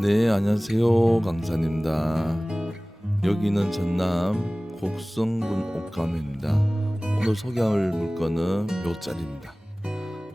네, 안녕하세요. 강산입니다. 여기는 전남 곡성군 옥감입니다. 오늘 소개할 물건은 묘짜리입니다.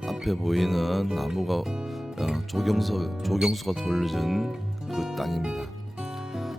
앞에 보이는 나무가 어, 조경수, 조경수가 돌려준 그 땅입니다.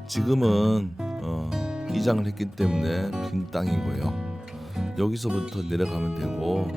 지금은 어, 이장을 했기 때문에 빈 땅이고요. 여기서부터 내려가면 되고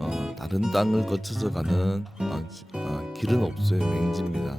어, 다른 땅을 거쳐서 가는 아, 지- 아, 길은 없어요. 맹지입니다.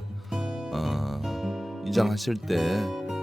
어, 이장하실 때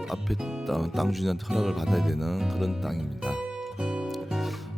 앞에 땅, 땅 주인한테 허락을 받아야 되는 그런 땅입니다.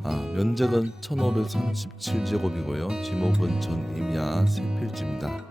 아, 면적은 1537제곱이고요. 지목은 전임야 세필지입니다.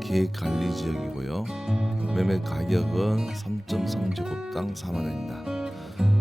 계획 관리 지역이고요. 매매 가격은 3.3제곱당 4만 원입니다.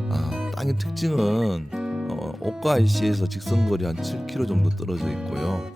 아, 땅의 특징은 어, 옥과 IC에서 직선거리 한 7km 정도 떨어져 있고요.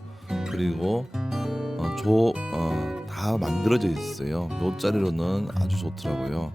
그리고 어, 조, 어, 다 만들어져 있어요. 묘자리로는 아주 좋더라고요.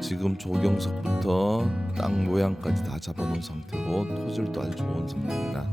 지금 조경석부터 땅 모양까지 다 잡아놓은 상태고 토질도 아주 좋은 상태입니다.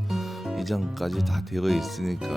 이장까지 다 되어 있으니까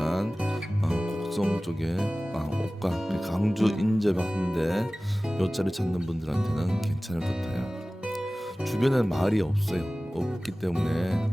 어, 곡성 쪽에 아, 옥과 강주 인접한데 묘자리 찾는 분들한테는 괜찮을 것 같아요. 주변에 마을이 없어요. 없기 때문에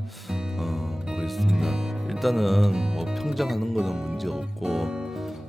어, 모르겠습니다. 일단은 뭐 평장하는 거는 문제 없고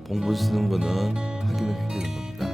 봉분 쓰는 거는 확인을 해야 되는 겁니다.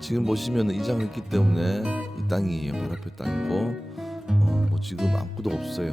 지금 보시면 이 장을 했기 때문에 이 땅이 앞에 땅이고 어, 뭐 지금 아무것도 없어요.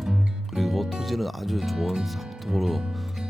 그리고 토지는 아주 좋은 상토로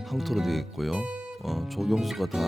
항토로 되어 있고요. 어, 조경수가 다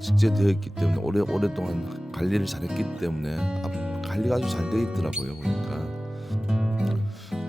직제되어 있기 때문에 오래 오랫동안 관리를 잘했기 때문에 앞- 관리가 아주 잘 되어 있더라고요. 보니까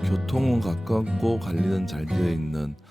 교통은 가깝고 관리는 잘 되어 있는 어,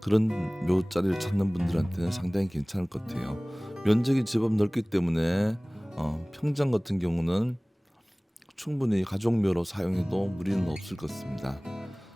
그런 묘자리를 찾는 분들한테는 상당히 괜찮을 것 같아요. 면적이 제법 넓기 때문에 어, 평장 같은 경우는 충분히 가족묘로 사용해도 무리는 없을 것 같습니다.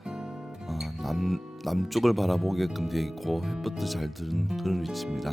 어, 남 남쪽을 바라보게끔 되어 있고 햇볕도 잘 드는 그런 위치입니다.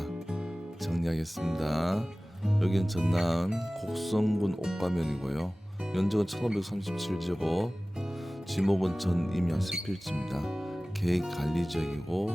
정리하겠습니다. 여기는 전남 곡성군 옥가면이고요. 면적은 1537제곱, 지목은 전 임야 세필지입니다. 계획 관리 지역이고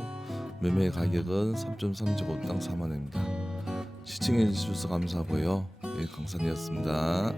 매매 가격은 3.3제곱당 4만 원입니다. 시청해 주셔서 감사하고요. 네, 강산이었습니다.